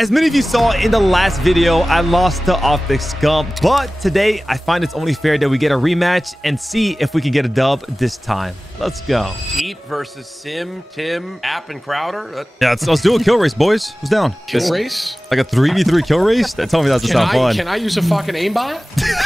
As many of you saw in the last video, I lost to Optic Scump, but today I find it's only fair that we get a rematch and see if we can get a dub this time. Let's go. Teep versus Sim, Tim, App, and Crowder. That- Yeah, let's, let's do a kill race, boys. Who's down? Kill This- race? Like a 3v3 kill race? That Tell me that's doesn't Can I, fun. can I use a fucking aimbot?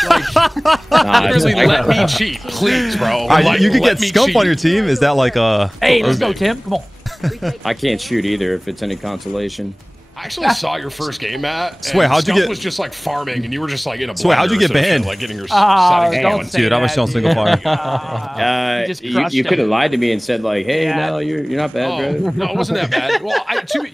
Like, Nah, really let me cheat, please, bro. All right, Like, you could get Scump cheat. on your team. Is that like a... Hey, let's go, Tim. Come on. I can't shoot either if it's any consolation. I actually saw your first game, Matt. and Sway, how'd you Scump get- was just like farming, and you were just like in a. Sway, how'd you get or some shit, banned? Like getting your Ah, settings don't going. say Dude, I'm a shell single fire. Uh, just you, you could have lied to me and said like, "Hey, Yeah. no, you're you're not bad, Oh, bro." no, it wasn't that bad. Well, I, too,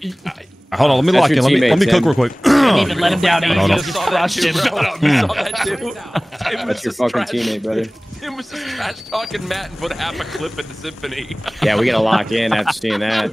I, Hold on, let me That's lock in. Let me, let me cook real quick. Didn't even let him down easy. no. Just crushed him. Shut up. You saw that too. That's your fucking teammate, brother. Tim was just trash talking Matt and put half a clip in the Symfuhny. Yeah, we gotta lock in after seeing that.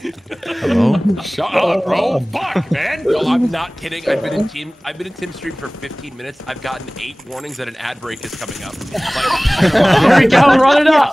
Hello? shut up, bro. Oh. Fuck, man. No, I'm not kidding. I've been in team. I've been in Tim's stream for 15 minutes. I've gotten eight warnings that an ad break is coming up. Like, Here we go. Run it up.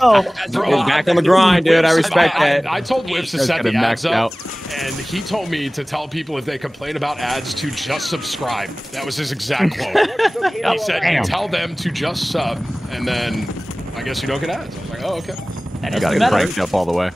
Bro, He's back on the grind, dude. I respect I, that. I, I told Whips to set the kinda ads up, out. and he told me to tell people if they complain about ads to just subscribe. That was his exact quote. he said, Damn. "Tell them to just sub, and then I guess you don't get ads." I was like, "Oh, okay." That I got the it meta. cranked up all the way.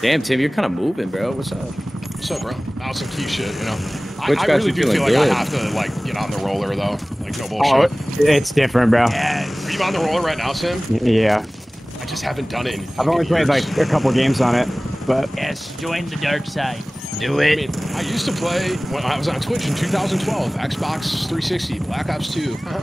Damn, Tim, you're kind of moving, bro. What's up? What's up, bro? That was some key shit, you know. I, Which I got really do feel feeling like I have to like get on the roller though. Like no Oh, bullshit. it's different, bro. Are you on the roller right now, Sim? Yeah. I just haven't done it. In I've only fucking played like a couple games on it, but Yes, join the dark side. Do it. I mean, I used to play when I was on Twitch in 2012, Xbox 360, Black Ops 2. Uh-huh.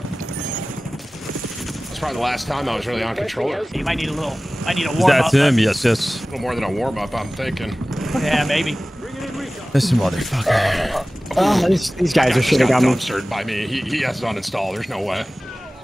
That's probably the last time I was really on controller. You might need a little. I need a warm that up. Tim? Yes, yes. A little more than a warm up, I'm thinking. Yeah, maybe. This motherfucker. oh, these, these guys are Just should have got got me. dumpstered by me. He, he has it uninstalled. There's no way.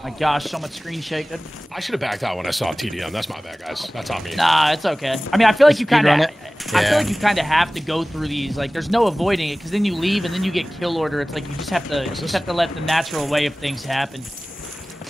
My gosh, so much screen shaking. I should have backed out when I saw TDM. That's my bad, guys. That's on me. Nah, it's okay. I mean, I feel like you kind of. Speedrun I it? feel like you kind of have to go through these. Like, there's no avoiding it because then you leave and then you get kill order. It's like you just have to, you just have to let the natural way of things happen.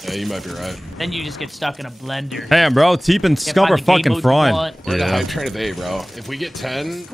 Yeah, you might be right. Then you just get stuck in a blender. Damn, bro. Teep and Can't Scump find are fucking mode frying. We're the Yeah. hype train of A, bro. If we get 10,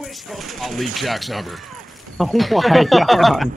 I'll leak Jack's number. Oh my god.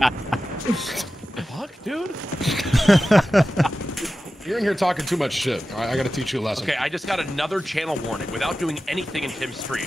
fuck, dude. You're in here talking too much shit. All right, I got to teach you a lesson. Okay, I just got another channel warning without doing anything in Tim's stream.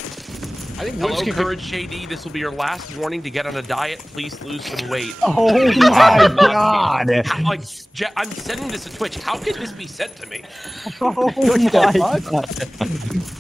I think Hello, Woods can Courage JD. This will be your last warning to get on a diet. Please lose some weight. Oh my god. Like, Je- I'm sending this to Twitch. How could this be sent to me? Oh my god.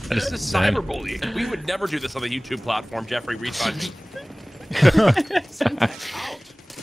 This is cyberbullying. We would never do this on the YouTube platform, Jeffrey. Refund.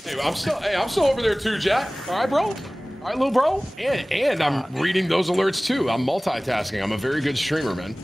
Hey, I'm still, hey, I'm still over there too, Jack. All right, bro. All right, little bro. And and I'm reading those alerts too. I'm multitasking. I'm a very good streamer, man.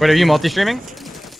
Wait, are you multi-streaming?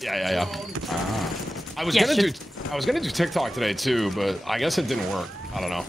Yeah, yeah, yeah. Ah. I was Yeah, gonna do, I was gonna do TikTok today too, but I guess it didn't work. I don't know.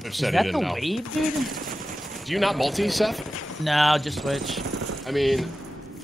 They've Is said he that the didn't know. wave, dude? Do you not multi, Seth? No, just switch. I mean,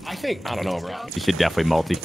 I think I don't know, bro. You should definitely multi.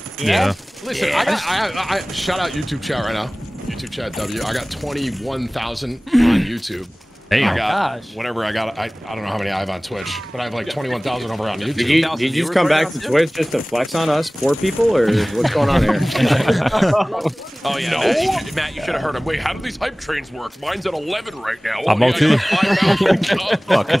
Yeah. Listen, I got I, I, I shout out YouTube chat right now. YouTube chat W. I got 21,000 on YouTube. I Damn. got gosh. whatever I got. I, I don't know how many I have on Twitch, but I have like 21,000 over on Did YouTube. you did you just come back to Twitch just to flex on us poor people, or what's going on here? Oh yeah, Matt, you should, Matt, you should have heard him. Wait, how do these hype trains work? Mine's at 11 right now. I'm Oh, multi. yeah, I got five out. Oh, can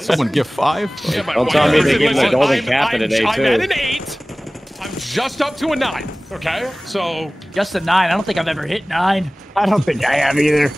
someone give five? Yeah, my- Don't tell me they gave him a golden I'm, kappa I'm, today, I'm too. at an eight. I'm just up to a nine. Okay, so Just a nine. I don't think I've ever hit nine. I don't think I have either.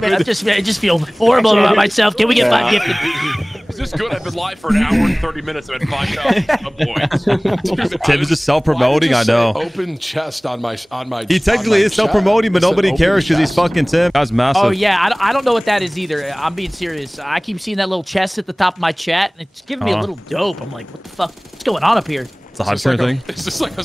Man, I just, I just feel horrible about myself. Can we get five gifted? is this good? I've been live for an hour and 30 minutes. I've had 5,000 points. Dude, Tim is just self-promoting, I did it just know. Open chest on my on my. He technically my is self-promoting, but nobody cares because he's fucking Tim. That's massive. Oh yeah, I, don't- I don't know what that is either. I'm being serious. I keep seeing that little chest at the top of my chat, and it's giving me a Uh-huh. little dope. I'm like, what the fuck? What's going on up here? It's a Is hype this like thing. a- Is this like a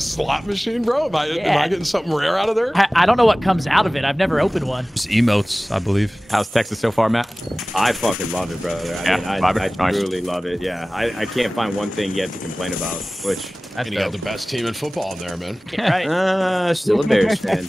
slot machine, bro? Am I, am I getting something rare out of there? I, I don't know what comes out of it. I've never opened one. Just emotes, I believe. How's Texas so far, Matt? I fucking love it, brother. I Yeah, mean, I, Robert, I nice. truly love it. Yeah, I, I can't find one thing yet to complain about. Which, That's And you got the best team in football in there, man. Yeah, right. uh, still a Bears fan.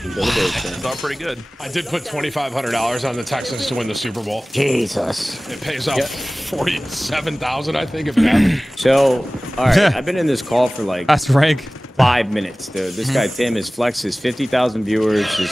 Still a Bears fan. It's all pretty good. I did put twenty five hundred dollars on the Texans to win the Super Bowl. Jesus. It pays out forty seven thousand, I think, if that. So, all right, I've been in this call for like That's rank. five minutes, dude. This guy Tim has flexed his 50,000 viewers, his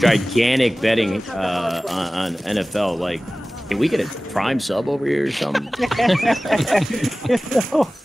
gigantic betting uh, on, on NFL. Like, can we get a prime sub over here or something?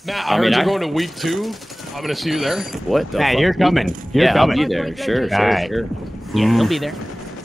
Matt, I, I heard mean, you're I- going to week two. I'm gonna see you there. What the? Matt, fuck? you're coming. You're yeah, coming. I'll be there. Sure, sure, Alright. sure. Yeah, he'll mm. be there.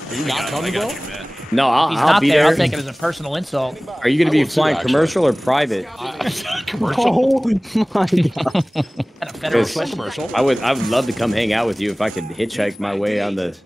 Are you not coming, bro? got you, man. No, I'll, He's I'll not be there. there. I'll take it as a personal insult. Are you going to be flying actually. commercial or private? Commercial. Oh my oh god. Kind of federal Commercial. I would, I would love to come hang out with you if I could hitchhike my way on the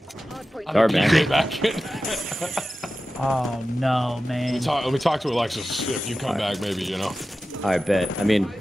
Sorry, Get man. back. Oh no, man. Talk, let me talk to Alexis. If you come back, maybe you know. I bet. I mean,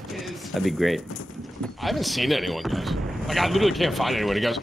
that'd be great. I haven't seen anyone, guys. Like I literally can't find anyone. He goes.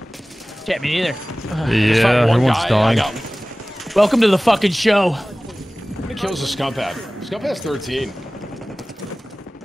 Can't me neither. "Just find Yeah, everyone's guy, dying. Welcome to the fucking show. How many kills does Scump have? Scump has 13.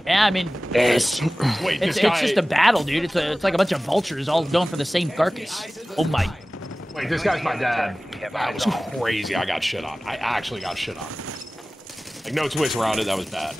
Yeah, I mean, yes. Wait, it's, this it's guy. just a battle, dude. It's a, it's like a bunch of vultures all going for the same carcass. Oh my. Wait, this guy's my dad. That was crazy. I got shit on. I actually got shit on. Like no two ways around it. That was bad.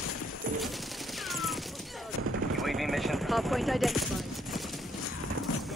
Hardpoint identified.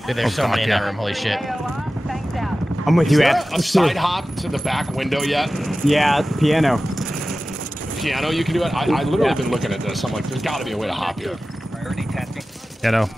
Dude, there's oh, so many in that room. Holy shit. I'm with Is you, there Ed. a side hop to the back window yet? Yeah, piano. Piano, you can do it. I, I literally been looking at this. I'm like, there's got to be a way to hop here. You know.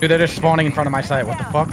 Dude, they're just spawning in front of my site. What the fuck?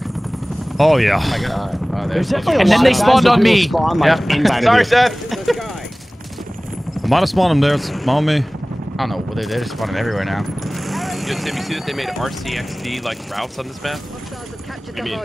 Oh yeah. Oh my god. Oh, There's there's definitely And then they spawned on will me. Spawn, like, Yep. inside Sorry, of you. Seth. I might have spawned them there. It's on me. I don't know. They're, they're just spawning everywhere now. Yo, Tim, you see that they made RCXD like routes on this map? Hostiles have captured I mean-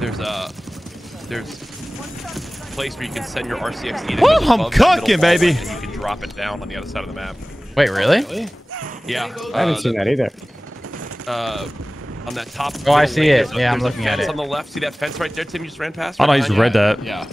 There's a there's a place where you can send your RCXD. that Woo, I'm above cooking, baby. And you can drop it down on the other side of the map. Wait, really? Yeah. I haven't uh, seen that either. uh, on that top. Oh, I see lane, it. a- Yeah, I'm looking at fence it. On the left, see that fence right there, Tim? You just ran past. Oh, no, right you just read that. Yeah.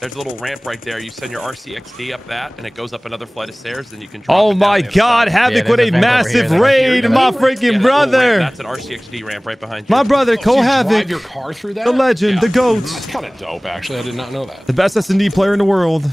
There's a little ramp right there. You send your RCXD up that, and it goes up another flight of stairs. Then you can. Drop Oh it down my the other God. Havoc Yeah, with a a massive here that I raid, hear. my freaking that little ramp, brother. That's an RCXD ramp right behind you. My brother, Oh, so Cole you Havoc, your car through that? the legend, the Yeah. goats, That's kind of dope, actually. I did not know that. the best S&D player in the world.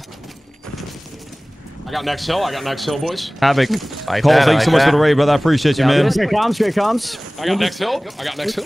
I got next hill. I got next hill, boys. Havoc. Like Cole, that, thanks I so like much for the raid, brother. I appreciate you, man. Here comes, here comes. I got next hill. I got next hill.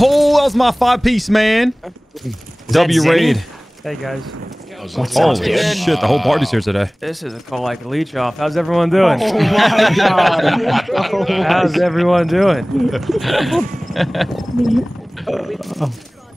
Oh, that was my five piece, man. W raid. Hey guys, What's Holy shit, the whole party's here today. this is a call like a leech off. How's everyone doing? Oh my god. How's everyone doing?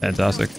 Fantastic.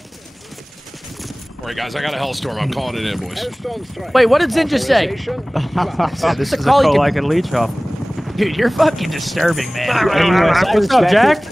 All right, guys. I got a hellstorm. I'm calling it in, boys. Wait, what did Zin just say? Yeah, this a is a call you call can- like a leech off. Dude, you're fucking disturbing, man. What's up, Jack?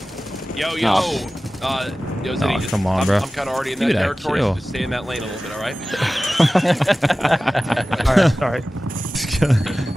Yo, yo. Uh, yo, Zeddy, Oh, just, come on, I'm, bro. I'm kind of already in Give that me that territory, kill. so just stay in that lane a little bit, all right? All right, sorry.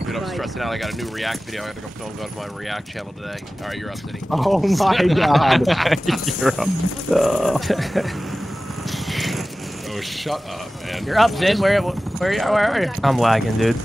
Dude, I'm stressing out. I got a new React video. I gotta go film go to my React channel today. All right, you're up, Zeddy. Oh my god. You're up. Oh, shut up, man. You're up, Zin. Where, where, where are you? I'm lagging, dude.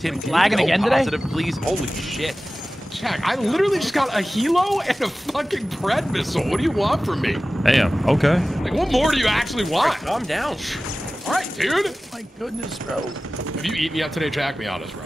Tim, can Lagging you go again today? please? Holy shit. Jack, I literally just got a helo and a fucking pred missile. What do you want from me? Damn. Okay. Like, what more do you actually want? Calm down. All right, dude. My goodness, bro. Have you eaten yet today, Jack? Be honest, bro.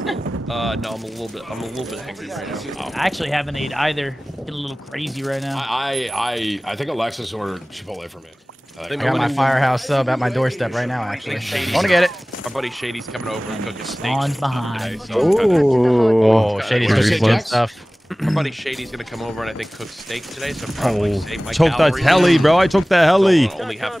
Uh, no, I'm a little bit. I'm a little bit angry right now. I actually haven't ate either. Getting a little crazy right now. I, I, I think Alexis ordered Chipotle for me. I They I got my firehouse sub at my doorstep right now, actually. Shady's- Want to get it? My buddy Shady's coming over and cooking steaks. Spawns today, behind. so I'm Ooh. Oh, Shady's What'd cooking you say, good Jax? stuff. My buddy Shady's gonna come over and I think cook steak today, so I'm probably Oh, save my choke that heli, bro. I took that heli. So I'll only have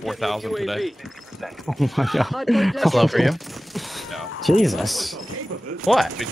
4,000 today. Oh my god. Hardpoint Slow for you. Jesus. What? Dude,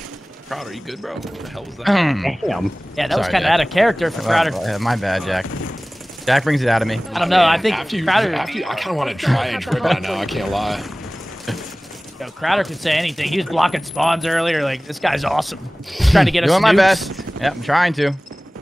Crowder, you good, bro? What the hell was that? Damn. Yeah, that was kind of out of character for Crowder. Oh, yeah, my bad, Jack. Jack brings it out of me. I don't know. I think after you, Crowder, after you, I kind of want to try and drip that now. I can't lie. yo, Crowder could say anything. He was blocking spawns earlier. Like this guy's awesome. He's trying to get us. Doing my nukes. best. Yep, I'm trying to.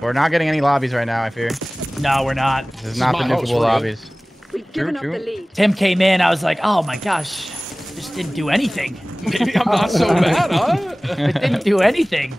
We're not getting any lobbies right now, I fear. No, we're not. is is not the my house, nukable lobbies. We've given up true. the lead. Tim came in. I was like, oh my gosh, just didn't do anything. Maybe I'm not so bad, huh? It didn't do anything.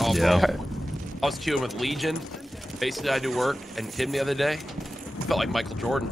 Oh, Yeah. bro. I was queuing with Legion. Basically, I do work, and Tim the other day felt like Michael Jordan.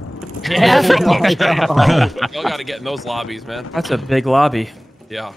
Yeah. Y'all got to get in those lobbies, man. That's a big lobby. Yeah.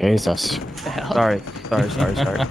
Jesus. Sorry, sorry, sorry, sorry.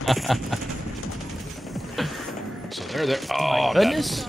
So they're there. Oh, Goodness.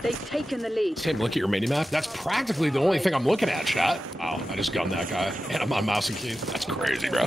They've taken the lead. Tim, look at your mini map. That's practically the only thing I'm looking at, chat. Wow, I just gunned that guy. And I'm on mouse and keys. That's crazy, bro.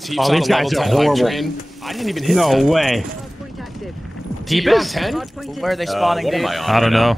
Teeps Oh, these guys are horrible. train. I didn't even hit No that. way. Hardpoint active. Teep on Teepus? 10? Where are they spawning, what am dude? I? I don't know.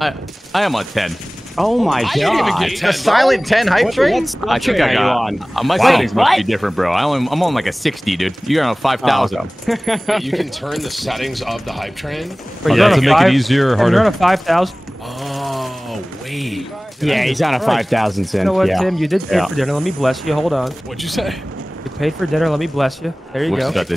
I, I am on 10. Oh my I didn't even god. get 10. A silent 10 hype What- train? what I think train I got. on? Uh, my Wait, settings must be different, bro. I only, I'm on like a 60, dude. You're on a 5,000. Oh, You can turn the settings of the hype train. Are you yeah, to a make it easier or harder. You're on a 5,000. Oh, wait. Yeah, he's on a 5,000 You cent. know what, yeah. Tim? You did pay Yeah. for dinner. Let me bless you. Hold on. What'd you say? You paid for dinner. Let me bless you. There you We're go. about to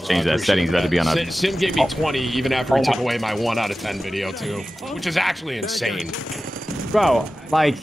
change that settings. Better be on a. Sim, Sim gave me 20 even after he took away my 1 out of 10 video, too. Which is actually insane. Bro, like,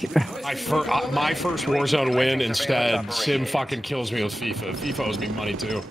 My, fir- uh, my first Warzone win, instead, Sim fucking kills me with FIFA. FIFA owes me money, too.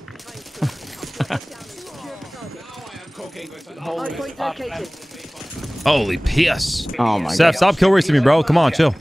Holy piss. oh my Seth, god. stop kill racing me, bro. Come on, chill.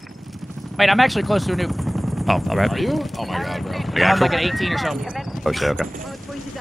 Wait, I'm actually close to a nuke. Oh, all right. Are you? Oh my god, bro. I'm like an 18 or something. Oh shit. Okay. Hardpoint is.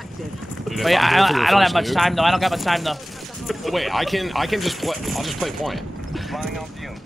Dude, Wait, I'm I, I, for your I don't have much nuke- time though. I don't got much time though. Wait, I can I can just play. I'll just play point.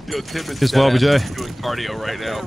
Yo, Tim is Just well, BJ. doing cardio right now.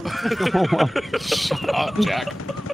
Shut up, Jack.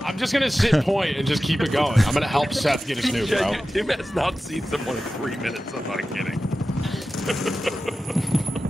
I'm just gonna sit point and just keep it going. I'm gonna help Seth get his nuke, bro. Tim has not seen someone in three minutes. I'm not kidding.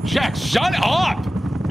Jack, shut up!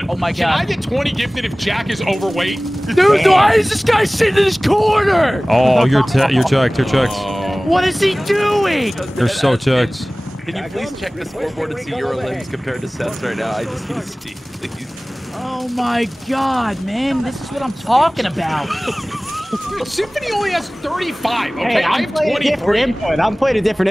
Oh my god. Can I get 20 gifted if Jack is overweight? Dude, why is this guy sitting in his corner? Oh, you're te- you're checked. You're checked. Oh. What is he doing? You're so checked. Can you please check the scoreboard and see your limbs compared to Seth's right now? I just need to see, please. Oh my god, man. This is what I'm talking about. Symfuhny only has 35. Okay, Hey, I I'm have playing a 23. input. I'm playing a different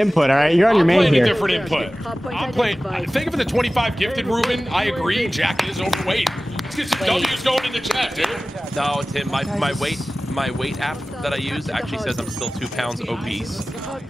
input, all right? You're on your main. I'm playing a different input. I'm playing. Think of it the 25 gifted, Ruben. I agree. Jack is overweight. Let's get some W's going in the chat, dude. No, Tim, my, my weight my weight app that I use actually says I'm still two pounds obese.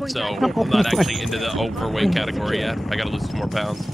So I'm not actually into the overweight category yet. I gotta lose two more pounds.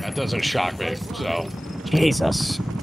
That doesn't shock me. So Jesus. Jesus Christ,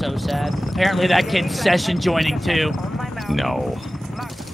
man. So sad. Apparently that kid's session joining too. No.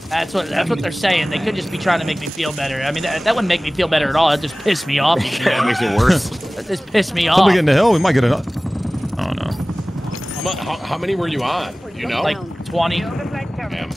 That's what that's what they're saying. They could just be trying to make me feel better. I mean, that, that wouldn't make me feel better at all. That just pissed me off. That makes it worse. That just pissed me off. Somebody get in the hill. We might get another. Oh no. how, mu- how, how many were you on? You know? Like 20. Damn.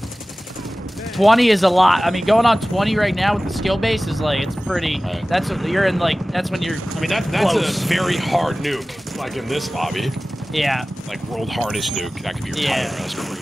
20 is a lot. I mean, going on 20 right now with the skill base is like it's pretty. Right. That's what you're in like. That's when you're. I mean, that, that's close. a very hard nuke. Like in this lobby, Yeah, like world hardest nuke. That could be retired. Yeah. That's great.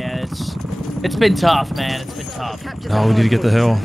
yeah. It's it's been tough, man. It's been tough. Capture No, we need to get the hill.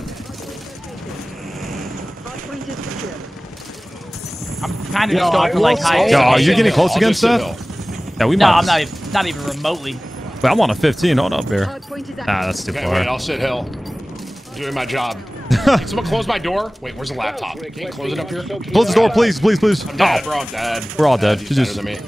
Hardpoint is secure. I'm kind of Yo, just going for like will high. say- Yo, are you getting close I'll again, just sit Seth? Yeah, we No, might. I'm not even not even remotely. But I'm on a 15. Hold up here. Hardpoint. Nah, that's too Okay, far. wait, I'll sit hill. I'm doing my job. Can someone close my door? Wait, where's the laptop? Can you close it up here? Close the door, please, please, please. I'm dead, Oh, bro. I'm dead. We're all dead. He's You better just- than me.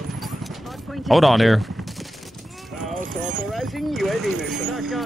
Hardpoint is hold on here.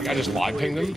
I just live pinged him.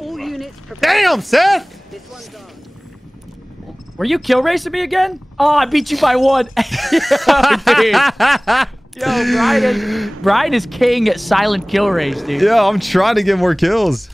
All Oh. units. Damn, Seth. This one's on. Were you kill racing me again? Oh, I beat you by one. Dude. Yo, Bryan is, Bryan is king at silent kill race, dude. Yeah, I'm trying to get more kills.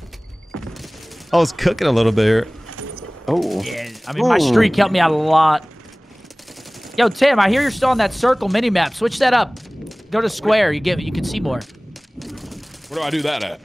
I was cooking a little bit here. Oh. Yeah, I mean, my streak helped me out a lot. Yo, Tim, I hear you're still on that circle mini map. Switch that up. Go to square. You get you can see more. Where do I do that at?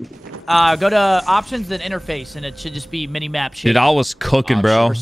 Uh, go to options then interface, and it should just be mini map shit. Dude, I was cooking, bro. Options.